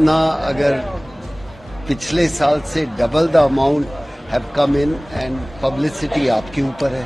इतना अगर पिछले साल से double the amount have come in and publicity आपके ऊपर है।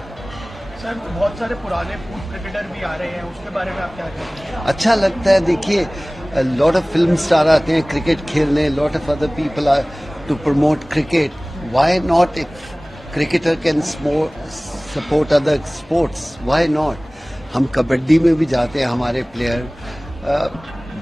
सर बहुत सारे पुराने पूर्व क्रिकेटर भी आ रहे हैं उसके बारे में आप क्या कहते हैं अच्छा लगता है देखिए लॉट ऑफ़ फ़िल्म स्टार आते हैं क्रिकेट खेलने lot of other people are to promote cricket why not if cricketer can support other sports why not हम कबड्डी में भी जाते हैं हमारे प्लेयर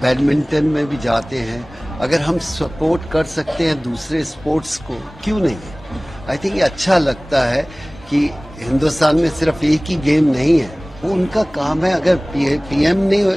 बैडमिंटन में भी जाते हैं। अगर हम सपोर्ट कर सकते हैं दूसरे स्पोर्ट्स को, क्यों नहीं? आई थिंक ये अच्छा लगता है कि हिंदुस्तान में सिर्फ़ एक ही गेम नहीं है। वो उनका काम है। अगर पीएम नहीं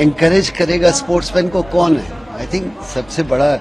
इंकरेज करेगा स्पोर्ट्समैन को, कौन है? आई थिंक सबसे बड़ा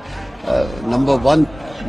number one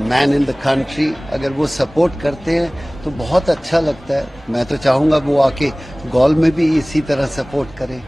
man in the country अगर वो सपोर्ट करते हैं तो बहुत अच्छा लगता है। मैं तो चाहूँगा वो आके गोल में भी इसी तरह सपोर्ट करें।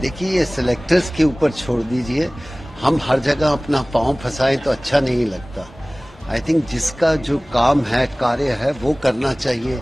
देखिए, ये सिलेक्टर्स के ऊपर छोड़ दीजिए। हम हर जगह अपना पाँव फंसाएँ तो अच्छा नहीं लगता। आई थिंक जिसका जो काम है, कार्य है, वो करना चाहिए।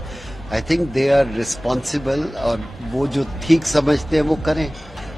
I think they are responsible और वो जो ठीक समझते हैं, वो करें।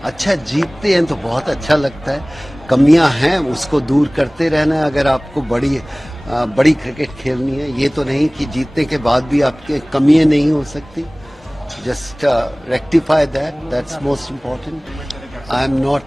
अच्छा जीतते हैं तो बहुत अच्छा लगता है। कमियाँ हैं, उसको दूर करते रहना है अगर आपको बड़ी बड़ी क्रिकेट खेलनी है। ये तो नहीं कि जीतने के बाद भी आपके कमियाँ नहीं हो सकती। Just uh, rectify that. That's most important. I'm not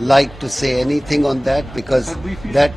like to say anything on that because that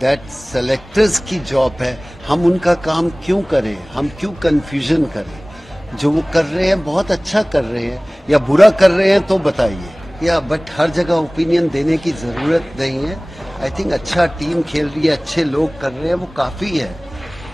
that selectors की जॉब है हम उनका काम क्यों करें हम क्यों कंफ्यूजन करें जो वो कर रहे हैं बहुत अच्छा कर रहे हैं या बुरा कर रहे हैं तो बताइए या बट हर जगह ओपिनियन देने की ज़रूरत नहीं है आई थिंक अच्छा टीम खेल रही है अच्छे लोग कर रहे हैं वो काफ़ी है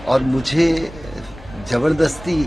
और मुझे ज़बरदस्ती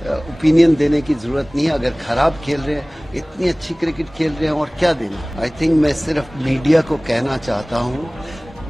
ओपिनियन देने की ज़रूरत नहीं है। अगर खराब खेल रहे हैं इतनी अच्छी क्रिकेट खेल रहे हैं और क्या देना? आई थिंक मैं सिर्फ़ मीडिया को कहना चाहता हूँ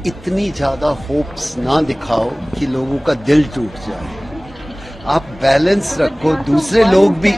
इतनी ज़्यादा होप्स ना दिखाओ कि लोगों का दिल टूट जाए। आप बैलेंस रखो दूसरे लोग भी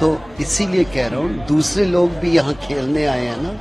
तो इसीलिए कह रहा हूँ दूसरे लोग भी यहाँ खेलने आए हैं ना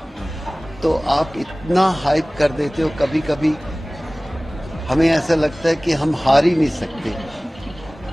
तो आप इतना हाइप कर देते हो कभी कभी हमें ऐसा लगता है कि हम हार ही नहीं सकते।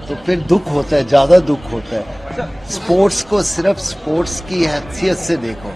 तो फिर दुख होता है, ज़्यादा दुख होता है। स्पोर्ट्स को सिर्फ़ स्पोर्ट्स की हैसियत से देखो।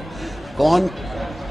कौन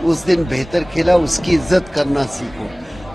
उस दिन बेहतर खेला, उसकी इज़्ज़त करना सीखो।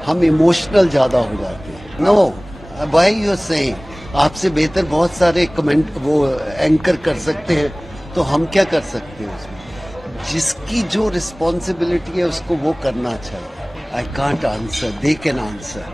हम इमोशनल ज़्यादा हो जाते हैं। नो भाई यू सही आपसे बेहतर बहुत सारे कमेंट वो एंकर कर सकते हैं तो हम क्या कर सकते हैं उसमें? जिसकी जो रिस्पॉन्सिबिलिटी है, उसको वो करना चाहिए। I can't answer they can answer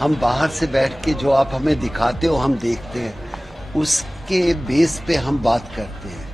हम बाहर से बैठ के जो आप हमें दिखाते हो, हम देखते हैं। उसके बेस पे हम बात करते हैं।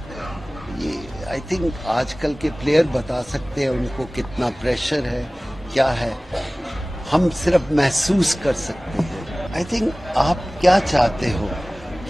ये आई थिंक आजकल के प्लेयर बता सकते हैं उनको कितना प्रेशर है, क्या है। हम सिर्फ़ महसूस कर सकते हैं। आई थिंक आप क्या चाहते हो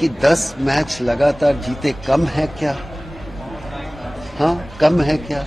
कि 10 मैच लगातार जीते, कम है क्या? हाँ कम है क्या?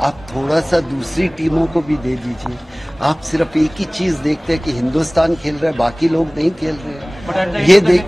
आप थोड़ा सा दूसरी टीमों को भी दे दीजिए। आप सिर्फ़ एक ही चीज़ देखते हैं कि हिंदुस्तान खेल रहा है बाकी लोग नहीं खेल रहे हैं। ये देख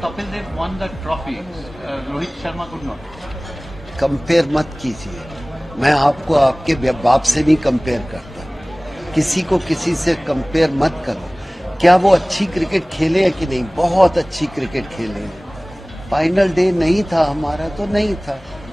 trophy. Uh, Rohit Sharma could compare मत कीजिए। मैं आपको आपके बाप से नहीं कंपेयर करता किसी को किसी से कंपेयर मत करो। क्या वो अच्छी क्रिकेट खेले हैं कि नहीं? बहुत अच्छी क्रिकेट खेले हैं। फाइनल डे नहीं था हमारा तो नहीं था।